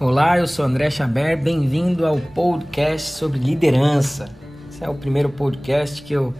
Olá, eu sou André Chaber, bem-vindo ao podcast sobre liderança. Esse é o primeiro podcast que eu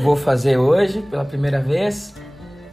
vou fazer hoje pela primeira vez.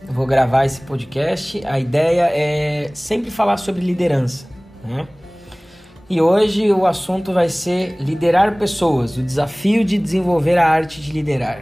Eu vou gravar esse podcast. A ideia é sempre falar sobre liderança, né? E hoje o assunto vai ser liderar pessoas, o desafio de desenvolver a arte de liderar.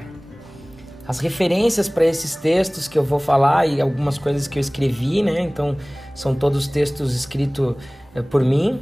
As referências para esses textos que eu vou falar e algumas coisas que eu escrevi, né? Então são todos textos escritos por mim,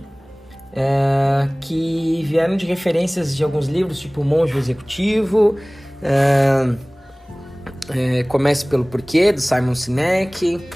é, que vieram de referências de alguns livros, tipo Monge Executivo, é, é, Comece pelo Porquê, do Simon Sinek,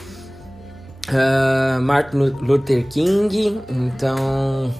é, Martin Luther King. Então,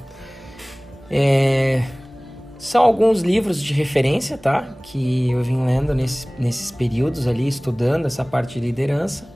são alguns livros de referência, tá? Que eu vim lendo nesse, nesses períodos ali, estudando essa parte de liderança.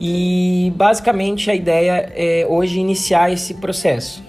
E basicamente a ideia é hoje iniciar esse processo.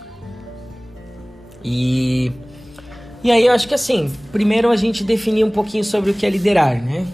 E, e aí eu acho que assim, primeiro a gente definir um pouquinho sobre o que é liderar, né?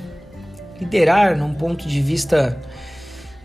Liderar, num ponto de vista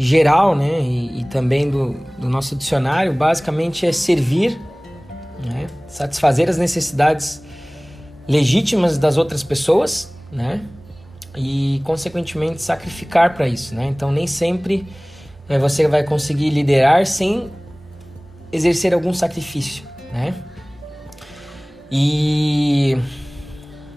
geral, né, e, e também do, do, nosso dicionário, basicamente é servir, né, satisfazer as necessidades legítimas das outras pessoas, né, e, consequentemente, sacrificar para isso. Né? Então, nem sempre é, você vai conseguir liderar sem exercer algum sacrifício. Né? E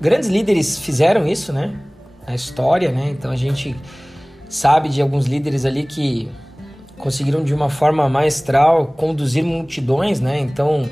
grandes líderes fizeram isso, né? Na história, né? Então a gente sabe de alguns líderes ali que conseguiram de uma forma maestral conduzir multidões, né? Então,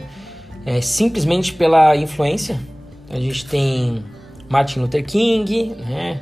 é, simplesmente pela influência, a gente tem Martin Luther King, né?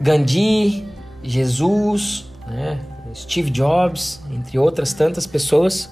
Gandhi, Jesus, né? Steve Jobs, entre outras tantas pessoas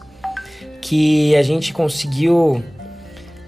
que a gente conseguiu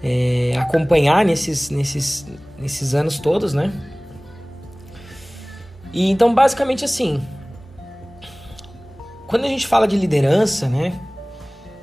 é, acompanhar nesses, nesses, nesses anos todos, né? E então, basicamente assim, quando a gente fala de liderança, né?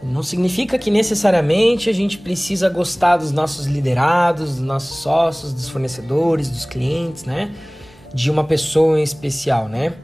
Não significa que necessariamente a gente precisa gostar dos nossos liderados, dos nossos sócios, dos fornecedores, dos clientes, né? De uma pessoa em especial, né?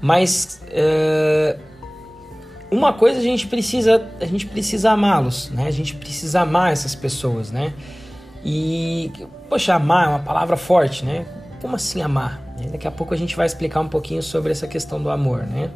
Mas uh, uma coisa a gente precisa, a gente precisa amá-los, né? A gente precisa amar essas pessoas, né? E poxa, amar é uma palavra forte, né? Como assim amar? Daqui a pouco a gente vai explicar um pouquinho sobre essa questão do amor, né?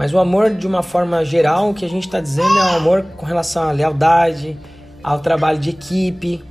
Mas o amor, de uma forma geral, o que a gente está dizendo é o amor com relação à lealdade, ao trabalho de equipe,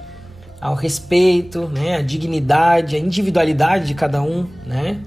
ao respeito, né, à dignidade, à individualidade de cada um, né?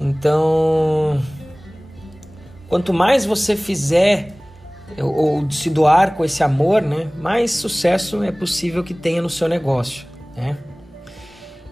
Então, quanto mais você fizer ou, ou se doar com esse amor, né, mais sucesso é possível que tenha no seu negócio, né?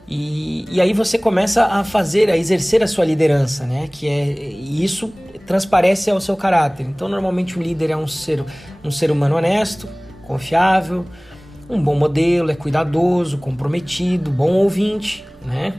E, e aí você começa a fazer, a exercer a sua liderança, né? Que é e isso transparece ao seu caráter. Então, normalmente um líder é um ser, um ser humano honesto, confiável, um bom modelo, é cuidadoso, comprometido, bom ouvinte, né?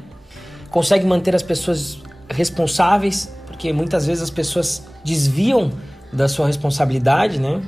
Consegue manter as pessoas responsáveis, porque muitas vezes as pessoas desviam da sua responsabilidade, né?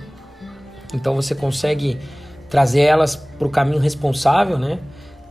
Então você consegue trazer elas para o caminho responsável, né?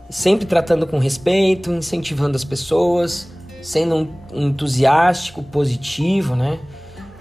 Sempre tratando com respeito, incentivando as pessoas, sendo um entusiástico, positivo, né?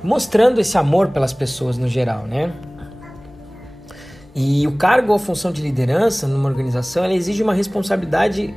Mostrando esse amor pelas pessoas no geral, né? E o cargo ou função de liderança numa organização, ela exige uma responsabilidade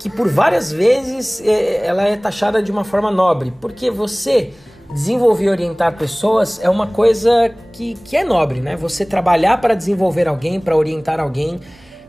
que por várias vezes é, ela é taxada de uma forma nobre, porque você desenvolver e orientar pessoas é uma coisa que, que é nobre, né? Você trabalhar para desenvolver alguém, para orientar alguém,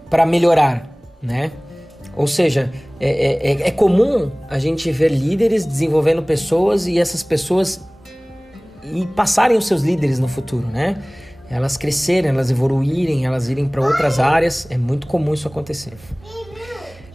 para melhorar, né? Ou seja, é, é, é, é, comum a gente ver líderes desenvolvendo pessoas e essas pessoas e passarem os seus líderes no futuro, né? Elas crescerem, elas evoluírem, elas irem para outras áreas. É muito comum isso acontecer.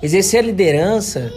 Exercer a liderança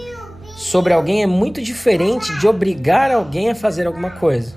sobre alguém é muito diferente de obrigar alguém a fazer alguma coisa,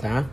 tá?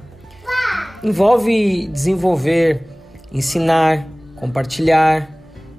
Envolve desenvolver, ensinar, compartilhar,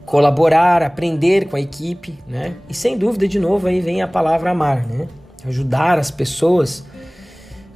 colaborar, aprender com a equipe, né? E sem dúvida, de novo, aí vem a palavra amar, né? Ajudar as pessoas.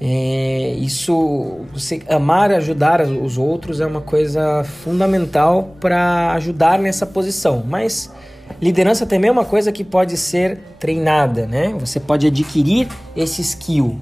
É, isso, você amar, ajudar os outros é uma coisa fundamental para ajudar nessa posição. Mas liderança também é uma coisa que pode ser treinada, né? Você pode adquirir esse skill.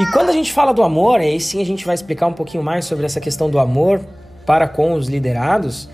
E quando a gente fala do amor, aí sim a gente vai explicar um pouquinho mais sobre essa questão do amor para com os liderados.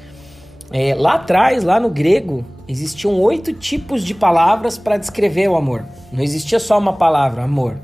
É, lá atrás, lá no grego, existiam oito tipos de palavras para descrever o amor. Não existia só uma palavra, amor.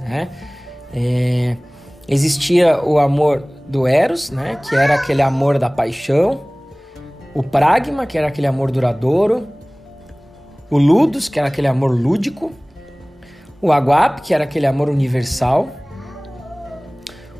Né? É, existia o amor do Eros, né? que era aquele amor da paixão. O pragma, que era aquele amor duradouro. O ludus, que era aquele amor lúdico o Aguap, que era aquele amor universal,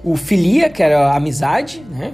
o Filia, que era a amizade, né?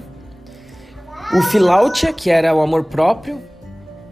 O Filautia, que era o amor próprio,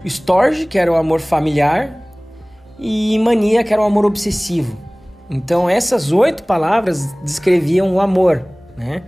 Storge, que era o amor familiar, e Mania, que era o amor obsessivo. Então, essas oito palavras descreviam o amor, né?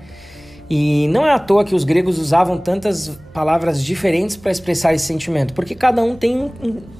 E não é à toa que os gregos usavam tantas palavras diferentes para expressar esse sentimento, porque cada um tem um,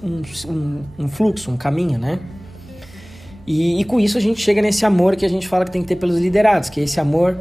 um, um, um fluxo, um caminho, né? E, e, com isso a gente chega nesse amor que a gente fala que tem que ter pelos liderados, que é esse amor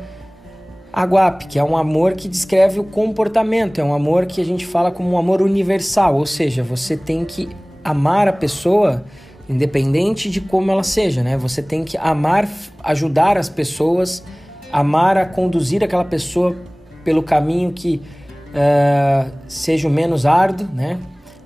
aguape, que é um amor que descreve o comportamento, é um amor que a gente fala como um amor universal, ou seja, você tem que amar a pessoa independente de como ela seja, né? Você tem que amar, ajudar as pessoas, amar a conduzir aquela pessoa pelo caminho que uh, seja o menos árduo, né?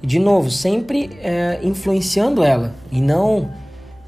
E de novo, sempre uh, influenciando ela e não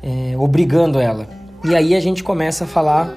é, obrigando ela. E aí a gente começa a falar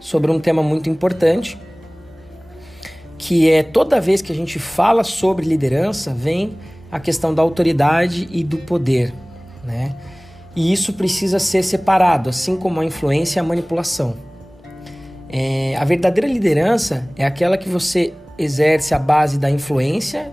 sobre um tema muito importante, que é toda vez que a gente fala sobre liderança, vem a questão da autoridade e do poder, né? E isso precisa ser separado, assim como a influência e a manipulação. É, a verdadeira liderança é aquela que você exerce a base da influência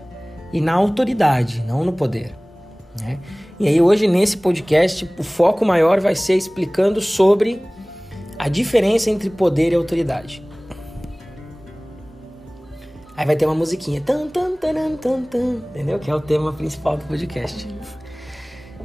e na autoridade, não no poder. Né? E aí hoje nesse podcast o foco maior vai ser explicando sobre a diferença entre poder e autoridade. Aí vai ter uma musiquinha, tan, tan, tan, tan, tan, entendeu? Que é o tema principal do podcast.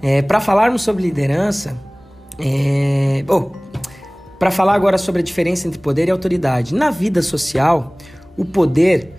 É, para falarmos sobre liderança, é... oh, para falar agora sobre a diferença entre poder e autoridade. Na vida social, o poder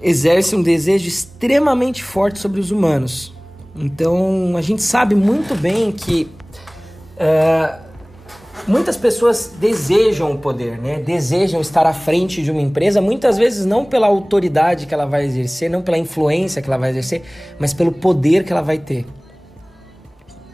exerce um desejo extremamente forte sobre os humanos. Então a gente sabe muito bem que uh, muitas pessoas desejam o poder, né? Desejam estar à frente de uma empresa, muitas vezes não pela autoridade que ela vai exercer, não pela influência que ela vai exercer, mas pelo poder que ela vai ter.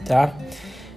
Tá?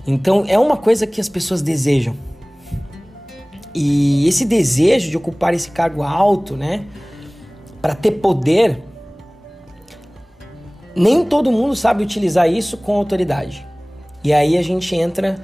Então é uma coisa que as pessoas desejam. E esse desejo de ocupar esse cargo alto, né, para ter poder, nem todo mundo sabe utilizar isso com autoridade. E aí a gente entra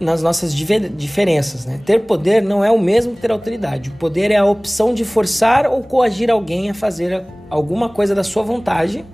nas nossas diferenças. Né? Ter poder não é o mesmo que ter autoridade. O poder é a opção de forçar ou coagir alguém a fazer alguma coisa da sua vontade,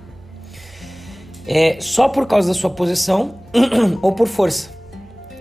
é, só por causa da sua posição ou por força,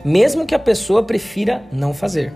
mesmo que a pessoa prefira não fazer.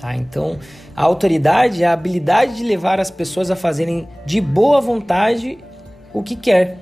Tá? Então, a autoridade é a habilidade de levar as pessoas a fazerem de boa vontade o que quer,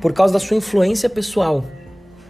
por causa da sua influência pessoal.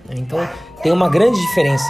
Então tem uma grande diferença.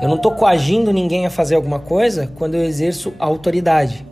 Eu não estou coagindo ninguém a fazer alguma coisa quando eu exerço autoridade.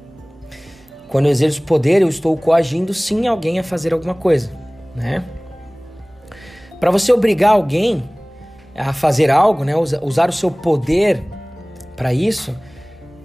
Quando eu exerço poder, eu estou coagindo sim alguém a fazer alguma coisa, né? Para você obrigar alguém a fazer algo, né, usar o seu poder para isso,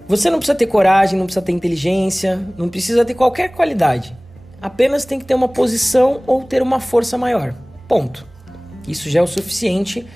você não precisa ter coragem, não precisa ter inteligência, não precisa ter qualquer qualidade. Apenas tem que ter uma posição ou ter uma força maior. Ponto. Isso já é o suficiente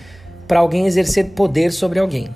para alguém exercer poder sobre alguém.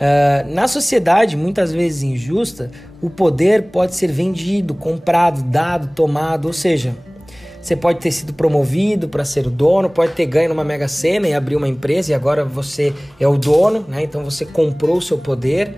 Uh, na sociedade, muitas vezes injusta, o poder pode ser vendido, comprado, dado, tomado, ou seja, você pode ter sido promovido para ser o dono, pode ter ganho numa mega sena e abrir uma empresa e agora você é o dono, né? então você comprou o seu poder.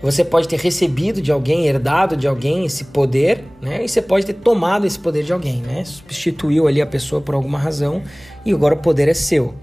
Você pode ter recebido de alguém, herdado de alguém esse poder, né? E você pode ter tomado esse poder de alguém, né? Substituiu ali a pessoa por alguma razão e agora o poder é seu.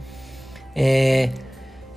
É...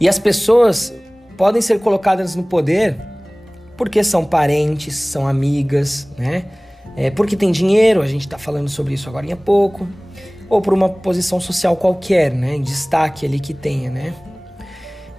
E as pessoas podem ser colocadas no poder porque são parentes, são amigas, né? É porque tem dinheiro, a gente está falando sobre isso agora em pouco, ou por uma posição social qualquer, né? Destaque ali que tenha, né?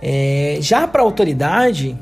É... Já para a autoridade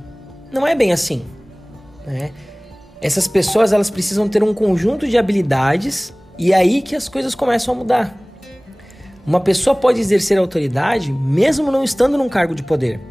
não é bem assim. Né? Essas pessoas elas precisam ter um conjunto de habilidades e é aí que as coisas começam a mudar. Uma pessoa pode exercer autoridade mesmo não estando num cargo de poder.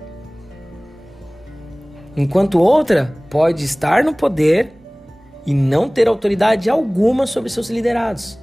enquanto outra pode estar no poder e não ter autoridade alguma sobre seus liderados.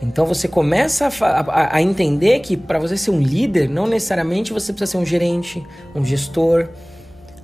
Então você começa a, a, a entender que para você ser um líder, não necessariamente você precisa ser um gerente, um gestor,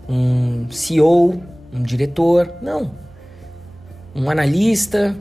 um CEO, um diretor. Não. Um analista,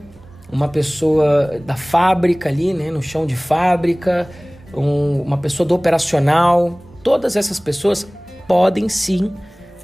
uma pessoa da fábrica ali, né, no chão de fábrica, um, uma pessoa do operacional. Todas essas pessoas podem sim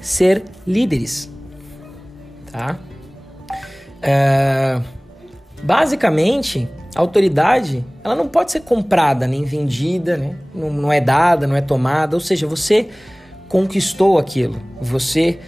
ser líderes. Tá? É, basicamente, a autoridade ela não pode ser comprada nem vendida, né? não, não é dada, não é tomada. Ou seja, você conquistou aquilo, você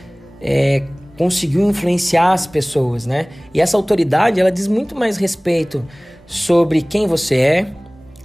é, conseguiu influenciar as pessoas, né? E essa autoridade ela diz muito mais respeito sobre quem você é,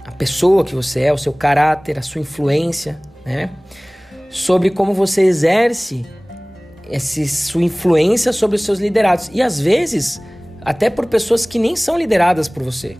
a pessoa que você é, o seu caráter, a sua influência, né? Sobre como você exerce essa sua influência sobre os seus liderados e às vezes até por pessoas que nem são lideradas por você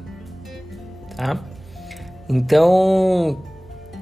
tá? Então,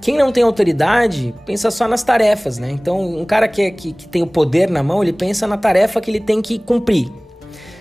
quem não tem autoridade pensa só nas tarefas, né? Então, um cara que, que, que, tem o poder na mão, ele pensa na tarefa que ele tem que cumprir.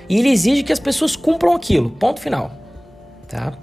E ele exige que as pessoas cumpram aquilo, ponto final, tá?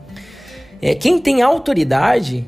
É, quem tem autoridade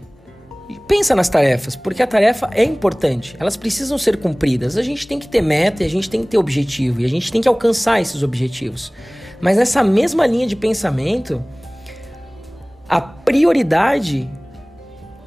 pensa nas tarefas, porque a tarefa é importante, elas precisam ser cumpridas. A gente tem que ter meta, e a gente tem que ter objetivo, e a gente tem que alcançar esses objetivos. Mas nessa mesma linha de pensamento, a prioridade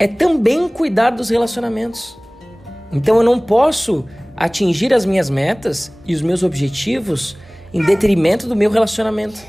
é também cuidar dos relacionamentos. Então eu não posso atingir as minhas metas e os meus objetivos em detrimento do meu relacionamento.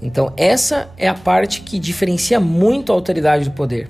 Então essa é a parte que diferencia muito a autoridade do poder.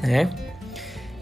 Né?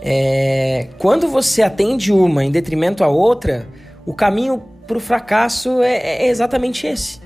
É, quando você atende uma em detrimento à outra, o caminho para o fracasso é, é exatamente esse.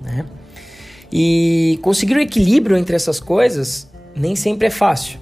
Né? E conseguir o equilíbrio entre essas coisas nem sempre é fácil.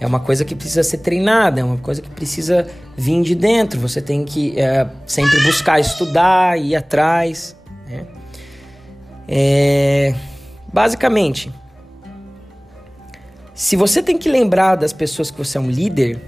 É uma coisa que precisa ser treinada, é uma coisa que precisa vir de dentro. Você tem que é, sempre buscar estudar, ir atrás. Né? É, basicamente, se você tem que lembrar das pessoas que você é um líder,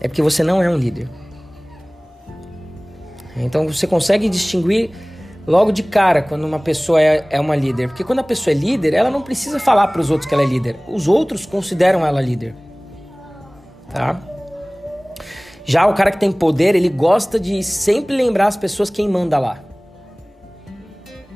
é porque você não é um líder. Então você consegue distinguir logo de cara quando uma pessoa é, é uma líder. Porque quando a pessoa é líder, ela não precisa falar para os outros que ela é líder. Os outros consideram ela líder. Tá? Já o cara que tem poder, ele gosta de sempre lembrar as pessoas quem manda lá.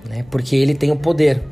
Né? Porque ele tem o poder.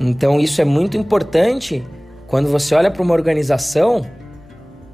Então isso é muito importante quando você olha para uma organização,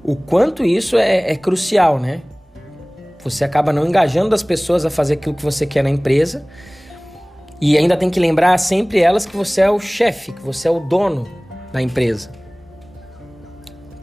o quanto isso é, é crucial, né? Você acaba não engajando as pessoas a fazer aquilo que você quer na empresa. E ainda tem que lembrar sempre elas que você é o chefe, que você é o dono da empresa.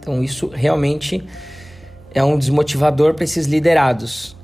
Então isso realmente é um desmotivador para esses liderados,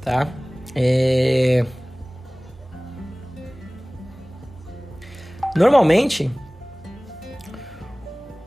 tá? É... Normalmente,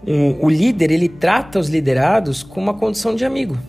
o, o líder ele trata os liderados com uma condição de amigo.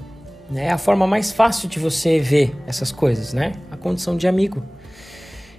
Né? É a forma mais fácil de você ver essas coisas, né? A condição de amigo.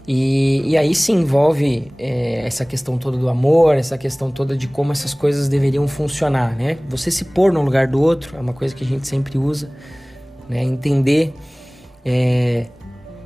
E, e aí se envolve é, essa questão toda do amor, essa questão toda de como essas coisas deveriam funcionar, né? Você se pôr no lugar do outro é uma coisa que a gente sempre usa, né? Entender. É,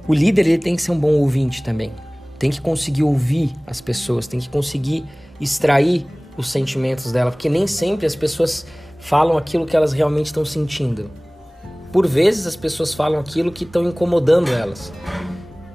o líder ele tem que ser um bom ouvinte também. Tem que conseguir ouvir as pessoas, tem que conseguir extrair os sentimentos dela, porque nem sempre as pessoas falam aquilo que elas realmente estão sentindo. Por vezes as pessoas falam aquilo que estão incomodando elas,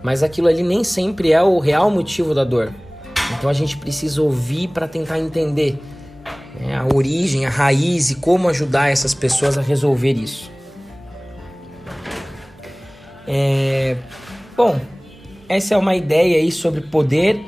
mas aquilo ali nem sempre é o real motivo da dor. Então a gente precisa ouvir para tentar entender né, a origem, a raiz e como ajudar essas pessoas a resolver isso. É... Bom, essa é uma ideia aí sobre poder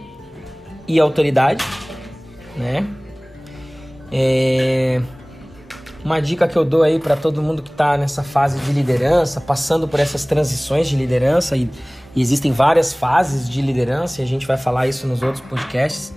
e autoridade, né? É... Uma dica que eu dou aí para todo mundo que está nessa fase de liderança, passando por essas transições de liderança, e, e, existem várias fases de liderança, e a gente vai falar isso nos outros podcasts,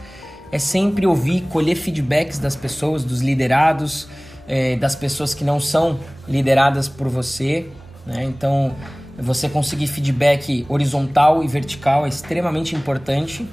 é sempre ouvir, colher feedbacks das pessoas, dos liderados, é, das pessoas que não são lideradas por você. Né? Então, você conseguir feedback horizontal e vertical é extremamente importante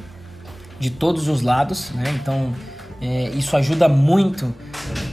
de todos os lados. Né? Então, É, isso ajuda muito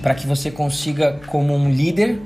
para que você consiga, como um líder,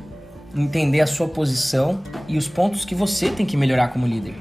entender a sua posição e os pontos que você tem que melhorar como líder.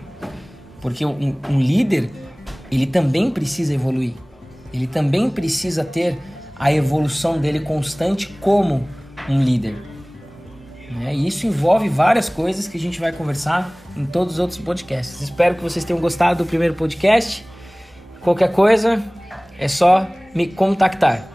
Porque um, um líder, ele também precisa evoluir. Ele também precisa ter a evolução dele constante como um líder. Né? E isso envolve várias coisas que a gente vai conversar em todos os outros podcasts. Espero que vocês tenham gostado do primeiro podcast. Qualquer coisa, é só me contactar.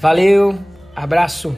Valeu, abraço.